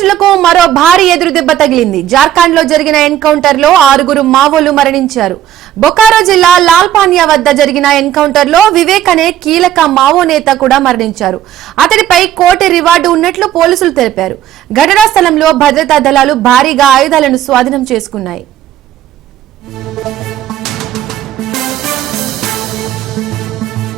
మావోయిస్టులకు మరో భారీ ఎదురుదెబ్బ తగిలింది. జార్ఖండ్లో జరిగిన ఎన్కౌంటర్లో ఆరుగురు మావోలు మరణించారు. బొకారో జిల్లా లాల్పానియా వద్ద జరిగిన ఎన్కౌంటర్లో వివేక్ అనే కీలక మావో నేత కూడా మరణించారు. అతడిపై కోటి రివార్డు ఉన్నట్లు పోలీసులు తెలిపారు. ఘటనా స్థలంలో భద్రతా దళాలు భారీగా ఆయుధాలను స్వాధీనం చేసుకున్నాయి.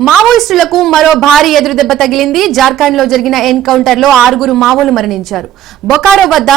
మావోయిస్టులకు మరో భారీ ఎదురుదెబ్బ తగిలింది. జార్ఖండ్లో జరిగిన ఎన్కౌంటర్లో ఆరుగురు మావోలు మరణించారు. బొకారో వద్ద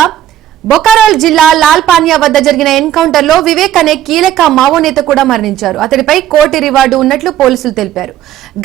బొకారో జిల్లా లాల్పానియా వద్ద జరిగిన ఎన్కౌంటర్లో వివేక్ అనే కీలక మావో నేత కూడా మరణించారు. అతడిపై కోటి రివార్డు ఉన్నట్లు పోలీసులు తెలిపారు.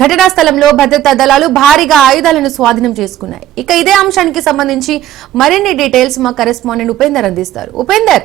ఘటనా స్థలంలో భద్రతా దళాలు భారీగా ఆయుధాలను స్వాధీనం చేసుకున్నాయి. ఇక ఇదే అంశానికి సంబంధించి మరిన్ని డీటెయిల్స్ మా కరెస్పాండెంట్ ఉపేందర్ అందిస్తారు. ఉపేందర్!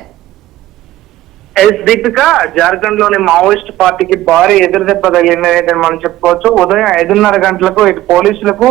ఎస్ దీపిక జార్ఖండ్లోని మావోయిస్ట్ పార్టీకి భారీ ఎదురు దెబ్బ తగిలిందని మనం చెప్పుకోవచ్చు. ఉదయం ఐదున్నర గంటలకు ఇటు పోలీసులకు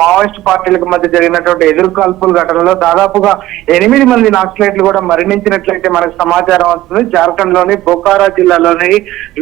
మావోయిస్ట్ పార్టీలకు మధ్య జరిగినటువంటి ఎదురుకాల్పుల ఘటనలో దాదాపుగా ఎనిమిది మంది నక్సలైట్లు కూడా మరణించినట్లయితే మనకు సమాచారం వస్తుంది. జార్ఖండ్లోని బొకారా జిల్లాలోని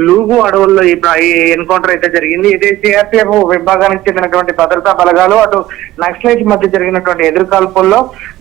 లూగు అడవుల్లో ఈ ఎన్కౌంటర్ అయితే జరిగింది. ఇది సిఆర్పిఎఫ్ విభాగానికి చెందినటువంటి భద్రతా బలగాలు అటు నక్సలైట్ మధ్య జరిగినటువంటి ఎదురు కాల్పుల్లో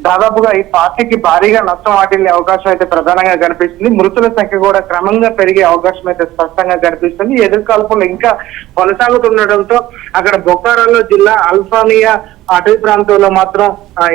దాదాపుగా ఈ పార్టీకి భారీగా నష్టం వాటిల్లే అవకాశం అయితే ప్రధానంగా కనిపిస్తుంది. మృతుల సంఖ్య కూడా క్రమంగా పెరిగే అవకాశం అయితే స్పష్టంగా కనిపిస్తుంది. ఎదుర్కాల్పులు ఇంకా కొనసాగుతుండటంతో అక్కడ బొకారాలో జిల్లా అల్ఫానియా అటవీ ప్రాంతంలో మాత్రం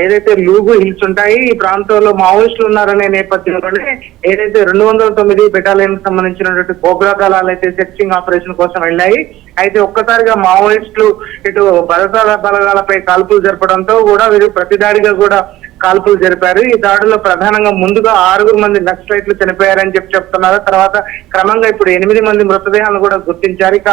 ఏదైతే లూగు హిల్స్ ఉంటాయి ఈ ప్రాంతంలో మావోయిస్టులు ఉన్నారనే నేపథ్యంలోనే ఏదైతే రెండు వందల తొమ్మిది బెటాలియన్కి సంబంధించినటువంటి కోబ్రా దళాలు అయితే సెర్చింగ్ ఆపరేషన్ కోసం వెళ్ళాయి. అయితే ఒక్కసారిగా మావోయిస్టులు ఇటు భద్రతా బలగాలపై కాల్పులు జరపడంతో కూడా వీరు ప్రతిదారిగా కూడా కాల్పులు జరిపారు. ఈ దాడుల్లో ప్రధానంగా ముందుగా ఆరుగురు మంది నక్సలైట్లు చనిపోయారని చెప్పి చెప్తున్నారు. తర్వాత క్రమంగా ఇప్పుడు ఎనిమిది మంది మృతదేహాలను కూడా గుర్తించారు. ఇక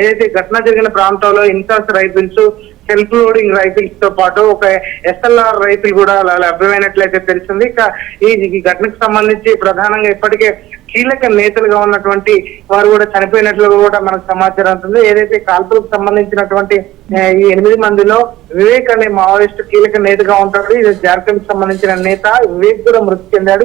ఏదైతే ఘటన జరిగిన ప్రాంతంలో ఇన్సాస్ రైఫిల్స్ సెల్ఫ్ లోడింగ్ రైఫిల్స్తో పాటు ఒక ఎస్ఎల్ఆర్ రైఫిల్ కూడా లభ్యమైనట్లయితే తెలిసింది. ఇక ఈ ఈ ఘటనకు సంబంధించి ప్రధానంగా ఇప్పటికే కీలక నేతలుగా ఉన్నటువంటి వారు కూడా చనిపోయినట్లు కూడా మనకు సమాచారం ఉంటుంది ఏదైతే కాల్పులకు సంబంధించినటువంటి ఈ ఎనిమిది మందిలో వివేక్ అనే మావోయిస్ట్ కీలక నేతగా ఉంటాడు. ఇది జార్ఖండ్ సంబంధించిన నేత. వివేక్ కూడా మృతి చెందాడు.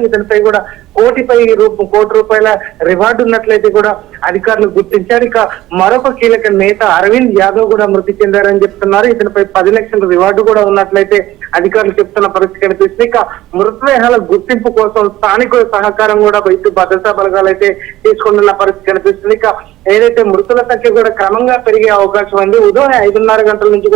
ఇతనిపై కూడా కోటిపై రూప కోటి రూపాయల రివార్డు ఉన్నట్లయితే కూడా అధికారులు గుర్తించారు. ఇక మరొక కీలక నేత అరవింద్ యాదవ్ కూడా మృతి చెందారని చెప్తున్నారు. ఇతనిపై పది లక్షల రివార్డు కూడా ఉన్నట్లయితే అధికారులు చెప్తున్న పరిస్థితి కనిపిస్తుంది. ఇక మృతదేహాల గుర్తింపు కోసం స్థానికుల సహకారం కూడా ఇటు భద్రతా బలగాలు అయితే తీసుకుంటున్న పరిస్థితి కనిపిస్తుంది. ఇక ఏదైతే మృతుల సంఖ్య కూడా క్రమంగా పెరిగే అవకాశం ఉంది. ఉదయం ఐదున్నర గంటల నుంచి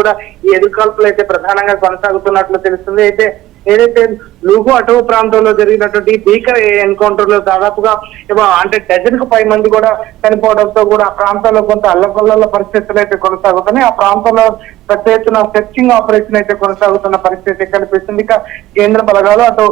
కూడా ఈ ఎదుర్కాల్పులు అయితే ప్రధానంగా కొనసాగుతున్నట్లు తెలుస్తుంది. అయితే ఏదైతే లూగు అటవీ ప్రాంతంలో జరిగినటువంటి భీకర ఎన్కౌంటర్లో దాదాపుగా ఏమో అంటే డజన్కు పై మంది కూడా చనిపోవడంతో కూడా ఆ ప్రాంతంలో కొంత అల్లకొల్ల పరిస్థితులు అయితే కొనసాగుతున్నాయి. ఆ ప్రాంతంలో పెద్ద ఎత్తున సెర్చింగ్ ఆపరేషన్ అయితే కొనసాగుతున్న పరిస్థితి కనిపిస్తుంది. ఇక కేంద్ర బలగాలు అటు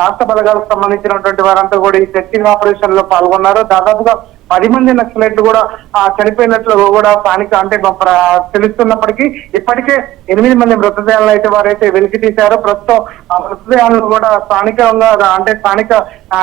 రాష్ట్ర బలగాలకు సంబంధించినటువంటి వారంతా కూడా ఈ సెర్చింగ్ ఆపరేషన్లో పాల్గొన్నారు. దాదాపుగా పది మంది నక్సలైట్లు కూడా చనిపోయినట్లు కూడా స్థానిక అంటే తెలుస్తున్నప్పటికీ ఇప్పటికే ఎనిమిది మంది మృతదేహాలను అయితే వారైతే వెలికి తీశారు. ప్రస్తుతం ఆ మృతదేహాలను కూడా స్థానికంగా అంటే స్థానిక ఆ,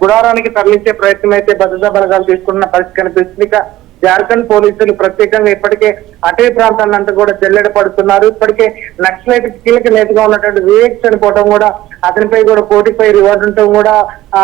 గుడారానికి తరలించే ప్రయత్నం అయితే భద్రతా బలగాలు తీసుకుంటున్న పరిస్థితి కనిపిస్తుంది. ఇక జార్ఖండ్ పోలీసులు ప్రత్యేకంగా ఇప్పటికే అటవీ ప్రాంతాలంతా కూడా చెల్లెడ పడుతున్నారు. ఇప్పటికే నక్సలైట్ కీలక నేతగా ఉన్నటువంటి వివేక్ చనిపోవడం కూడా అతనిపై కూడా కోటిపై రివార్డు ఉండటం కూడా ఆ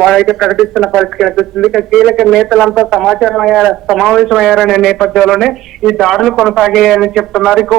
వారైతే ప్రకటిస్తున్న పరిస్థితి కనిపిస్తుంది. ఇక కీలక నేతలంతా సమాచారం అయ్యారు సమావేశం అయ్యారనే నేపథ్యంలోనే ఈ దాడులు కొనసాగాయని చెప్తున్నారు. ఇక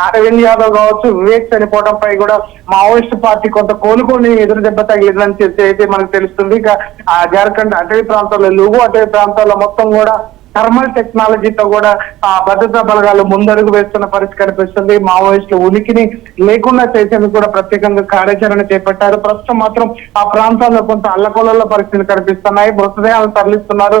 అరవింద్ యాదవ్ కావచ్చు వివేక్ చనిపోవడంపై కూడా మావోయిస్ట్ పార్టీ కొంత కోలుకొని ఎదురు దెబ్బ తగిలిందని చెప్పి అయితే మనకు తెలుస్తుంది. ఇక ఆ జార్ఖండ్ అటవీ ప్రాంతాల్లో లుగు అటవీ ప్రాంతాల్లో మొత్తం కూడా థర్మల్ టెక్నాలజీతో కూడా ఆ భద్రతా బలగాలు ముందడుగు వేస్తున్న పరిస్థితి కనిపిస్తుంది. మావోయిస్టుల ఉనికిని లేకుండా చేసేందుకు కూడా ప్రత్యేకంగా కార్యాచరణ చేపట్టారు. ప్రస్తుతం మాత్రం ఆ ప్రాంతాల్లో కొంత అల్లకొల్ల పరిస్థితులు కనిపిస్తున్నాయి. మృతదేహాలు తరలిస్తున్నారు.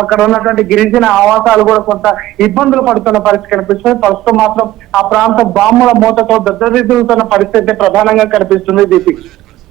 అక్కడ ఉన్నటువంటి గిరిజన ఆవాసాలు కూడా కొంత ఇబ్బందులు పడుతున్న పరిస్థితి కనిపిస్తుంది. ప్రస్తుతం మాత్రం ఆ ప్రాంతం బాంబుల మూతతో దద్దరిల్లుతున్న పరిస్థితి ప్రధానంగా కనిపిస్తుంది Deepika.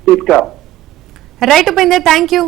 Deepika right Upender thank you.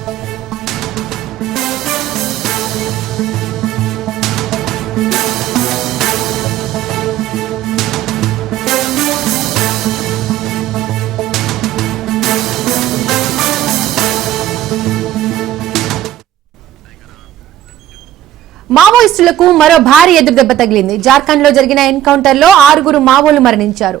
మావోయిస్టులకు మరో భారీ ఎదురుదెబ్బ తగిలింది. జార్ఖండ్లో జరిగిన ఎన్కౌంటర్లో ఆరుగురు మావోలు మరణించారు.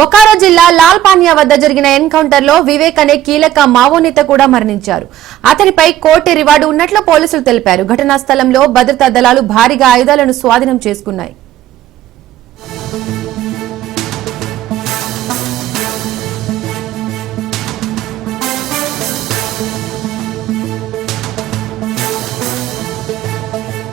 బొకారో జిల్లా లాల్ పానియా వద్ద జరిగిన ఎన్కౌంటర్లో వివేక్ అనే కీలక మావో నేత కూడా మరణించారు. అతనిపై కోటి రివార్డు ఉన్నట్లు పోలీసులు తెలిపారు. ఘటనా స్థలంలో భద్రతా దళాలు భారీగా ఆయుధాలను స్వాధీనం చేసుకున్నాయి.